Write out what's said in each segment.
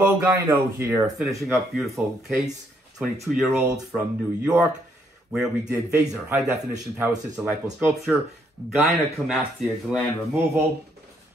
Lebo Gyno here, finishing up beautiful case, 22-year-old from New York, where we did Vaser, high definition power assisted liposculpture, gynecomastia gland removal,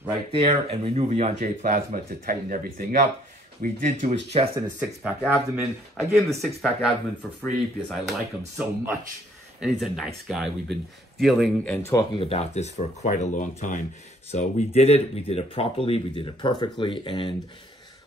right there, and Renuvion J plasma to tighten everything up. We did to his chest and his six-pack abdomen. I gave him the six-pack abdomen for free because I like him so much. And he's a nice guy. We've been dealing and talking about this for quite a long time. So we did it. We did it properly. We did it perfectly. And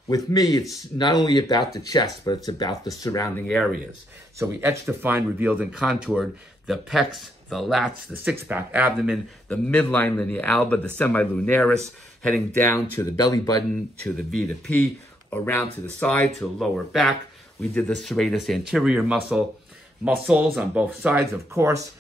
with me, it's not only about the chest, but it's about the surrounding areas. So we etched, defined, revealed, and contoured the pecs, the lats, the six-pack abdomen, the midline linea alba, the semilunaris, heading down to the belly button, to the V to P, around to the side, to the lower back. We did the serratus anterior muscle, muscles on both sides, of course,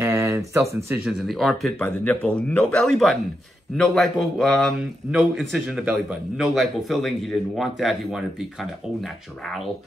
and self-incisions in the armpit by the nipple. No belly button. No lipo, um, no incision in the belly button. No lipo filling. He didn't want that. He wanted to be kind of au natural.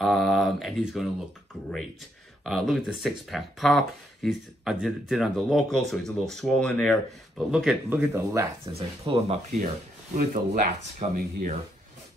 Um, and he's going to look great. Uh, look at the six-pack pop. He's I did, did on the local, so he's a little swollen there. But look at look at the lats as I pull him up here. Look at the lats coming here.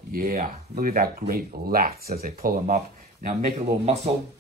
Yeah, look at that great lats as I pull him up. Now make a little muscle.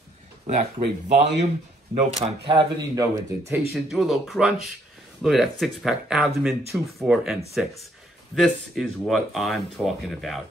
Look at that great volume. No concavity, no indentation. Do a little crunch. Look at that six-pack abdomen, two, four, and six. This is what I'm talking about.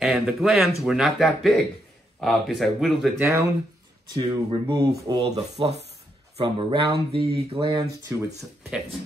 And the glands were not that big uh, because I whittled it down to remove all the fluff from around the glands to its pit.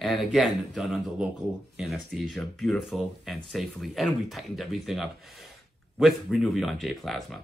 And again, done under local anesthesia, beautiful and safely. And we tightened everything up with Renuvion J Plasma.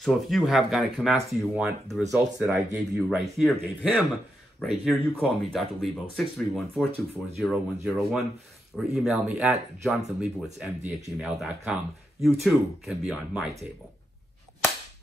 So if you have gynecomastia, you want the results that I gave you right here, gave him right here, you call me Dr. Lebo, 631-424-0101, or email me at jonathanlebowitzmd at gmail.com. You too can be on my table.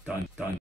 Done, done.